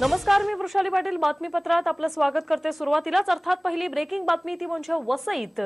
नमस्कार मी वृषाली पाटील बातमीपत्रात आपलं स्वागत करते सुरुवातीलाच. अर्थात पहिली ब्रेकिंग बातमी ती म्हणजे वसईत.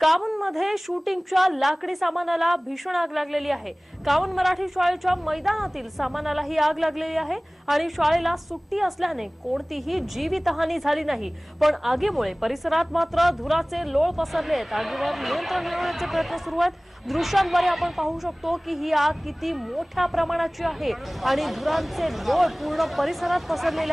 कावनमध्ये शूटिंगच्या लाकडी सामानाला भीषण आग लागलेली आहे. कावन मराठी शाळेच्या मैदानातील सामानाला ही आग लागलेली आहे आणि शाळेला सुट्टी असल्याने कोणतीही जीवितहानी झाली नाही. पण आगीमुळे परिसरात मात्र धुराचे लोळ पसरले आहेत. आगीवर नियंत्रण मिळवण्याचे प्रयत्न सुरू आहेत. दृश्यांद्वारे आपण पाहू शकतो की ही आग किती मोठ्या प्रमाणाची आहे आणि धुरांचे लोळ पूर्ण परिसरात पसरलेले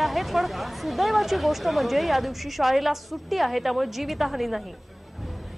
आहेत पण सुदैवाची गोष्ट म्हणजे या दिवशी शाळेला सुट्टी आहे त्यामुळे जीवितहानी नाही.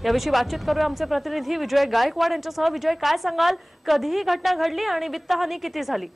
याविषयी बातचीत करूया आमचे प्रतिनिधी विजय गायकवाड यांच्यासह. विजय काय सांगाल? कधी ही घटना घडली आणि वित्तहानी किती झाली?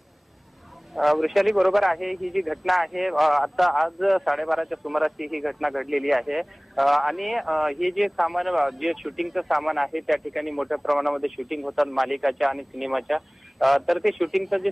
वृषाली बरोबर आहे. ही जी घटना आहे आता आज साडेबाराच्या सुमारास ही घटना घडलेली आहे. आणि हे जे सामान जे शूटिंगचं सामान आहे त्या ठिकाणी मोठ्या प्रमाणामध्ये शूटिंग होतात मालिकाच्या आणि सिनेमाच्या. तर ते शूटिंगचं जे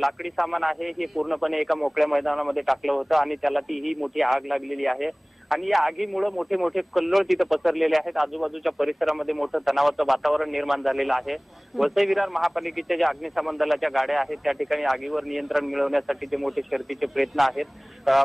लाकडी सामान आहे हे पूर्णपणे एका मोकळ्या मैदानामध्ये टाकलं होतं आणि त्याला ती ही मोठी आग लागलेली आहे. आणि या आगीमुळे मोठे मोठे कल्लोळ तिथं पसरलेले आहेत. आजूबाजूच्या परिसरामध्ये मोठं तणावाचं वातावरण निर्माण झालेलं आहे. वसई विरार महापालिकेच्या ज्या अग्निशमन दलाच्या गाड्या आहेत त्या ठिकाणी आगीवर नियंत्रण मिळवण्यासाठी ते मोठे शर्थीचे प्रयत्न आहेत.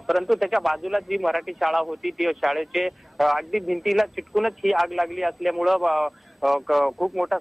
परंतु त्याच्या बाजूला जी मराठी शाळा होती ती शाळेचे अगदी भिंतीला चिटकूनच ही आग लागली असल्यामुळं खूप मोठा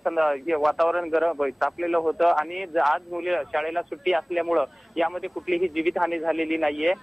वातावरण गरम तापलेलं होतं आणि आज मुले शाळेला सुट्टी असल्यामुळं यामध्ये कुठलीही जीवितहानी झालेली नाहीये.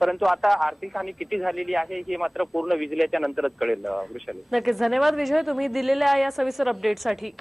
परंतु आता आर्थिक हानी किती झालेली आहे हे मात्र पूर्ण विजल्याच्या नंतरच कळेल वृषाली. नक्कीच. धन्यवाद विजय तुम्ही दिलेल्या या सविस्तर अपडेटसाठी